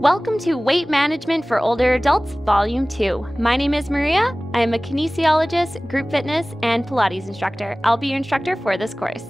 Welcome to Weight Management for Older Adults, Volume 2. My name is Maria. I am a kinesiologist, group fitness, and Pilates instructor. I'll be your instructor for this course.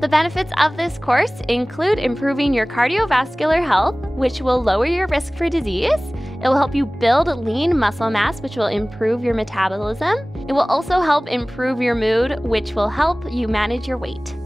The benefits of this course include improving your cardiovascular health, which will lower your risk for disease. It will help you build lean muscle mass, which will improve your metabolism. It will also help improve your mood, which will help you manage your weight.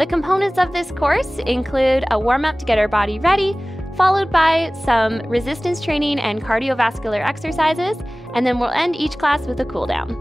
The components of this course include a warm up to get our body ready, followed by some resistance training and cardiovascular exercises, and then we'll end each class with a cool down.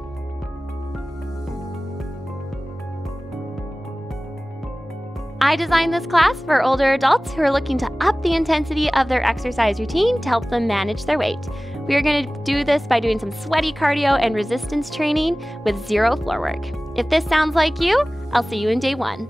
I designed this class for older adults who are looking to up the intensity of their exercise routine to help them manage their weight. We are going to do this by doing some sweaty cardio and resistance training with zero floor work. If this sounds like you, I'll see you in day one.